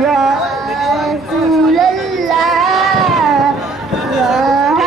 Yeah.